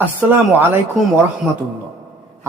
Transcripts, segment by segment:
আসসালামু আলাইকুম ওরহমতুল্লাহ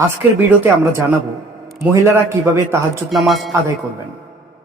আজকের ভিডিওতে আমরা জানাব মহিলারা কীভাবে তাহাজ্জুদ নামাজ আদায় করবেন।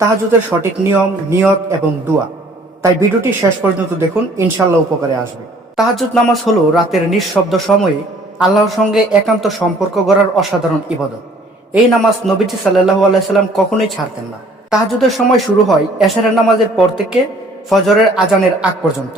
তাহাজ্জুদের সঠিক নিয়ম, নিয়ত এবং দোয়া। তাই ভিডিওটি শেষ পর্যন্ত দেখুন ইনশাল্লাহ উপকারে আসবে। তাহাজ্জুদ নামাজ হলো রাতের নিঃশব্দ সময়ে আল্লাহর সঙ্গে একান্ত সম্পর্ক গড়ার অসাধারণ ইবাদত। এই নামাজ নবীজি সাল্লাহু আলাইসাল্লাম কখনোই ছাড়তেন না। তাহাজ্জুদের সময় শুরু হয় এশারের নামাজের পর থেকে ফজরের আজানের আগ পর্যন্ত।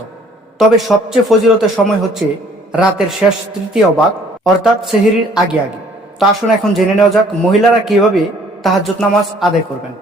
তবে সবচেয়ে ফজিলতের সময় হচ্ছে রাতের শেষ তৃতীয় ভাগ অর্থাৎ সেহেরির আগে আগে। তো আসুন এখন জেনে নেওয়া যাক মহিলারা কীভাবে তাহাজ্জুদ নামাজ আদায় করবেন।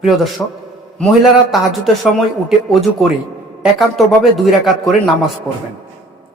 প্রিয় দর্শক, মহিলারা তাহাজ্জুদের সময় উঠে অজু করে একান্তভাবে দুই রাকাত করে নামাজ পড়বেন।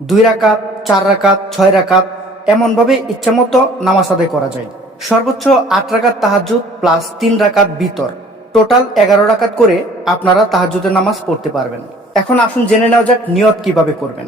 দুই রাকাত, চার রাকাত, ছয় রাকাত, এমনভাবে ইচ্ছামতো নামাজ আদায় করা যায়। সর্বোচ্চ আট রাকাত তাহাজ্জুদ প্লাস তিন রাকাত বিতর। টোটাল এগারো রাকাত করে আপনারা তাহাজ্জুদের নামাজ পড়তে পারবেন। এখন আসুন জেনে নেওয়া যাক নিয়ত কীভাবে করবেন।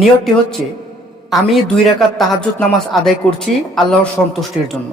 নিয়তটি হচ্ছে, আমি দুই রাকাত তাহাজ্জুদ নামাজ আদায় করছি আল্লাহর সন্তুষ্টির জন্য।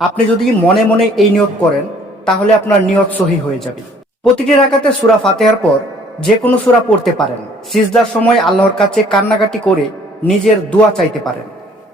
আপনি যদি মনে মনে এই নিয়ত করেন, তাহলে আপনার নিয়ত সহি হয়ে যাবে। প্রতিটি রাকাতে সুরা ফাতেহার পর যে কোনো সুরা পড়তে পারেন। সিজদার সময় আল্লাহর কাছে কান্নাকাটি করে নিজের দোয়া চাইতে পারেন।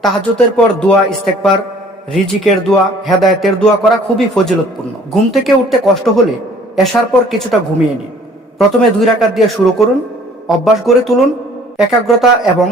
তাহাজ্জুদের পর দোয়া ইস্তেকবার রিজিকের দোয়া, হেদায়তের দোয়া করা খুবই ফজিলতপূর্ণ। ঘুম থেকে উঠতে কষ্ট হলে এসার পর কিছুটা ঘুমিয়ে নিন। প্রথমে দুই রাকাত দিয়ে শুরু করুন, অভ্যাস গড়ে তুলুন একাগ্রতা এবং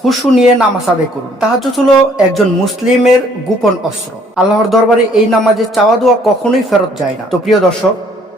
হুসু নিয়ে নামাজ আদায় করুন। তাহাজ্জুদ হলো একজন মুসলিমের গোপন অস্ত্র। আল্লাহর দরবারে এই নামাজে চাওয়া দোয়া কখনোই ফেরত যায় না। তো প্রিয় দর্শক,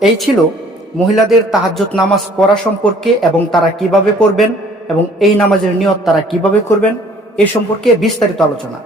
এই ছিল মহিলাদের তাহাজ্জুদ নামাজ পড়া সম্পর্কে এবং তারা কীভাবে পড়বেন এবং এই নামাজের নিয়ত তারা কীভাবে করবেন এই সম্পর্কে বিস্তারিত আলোচনা।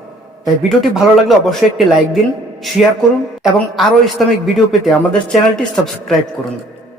তাই ভিডিওটি ভালো লাগলে অবশ্যই একটি লাইক দিন, শেয়ার করুন এবং আরও ইসলামিক ভিডিও পেতে আমাদের চ্যানেলটি সাবস্ক্রাইব করুন।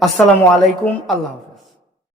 আসসালামু আলাইকুম, আল্লাহ।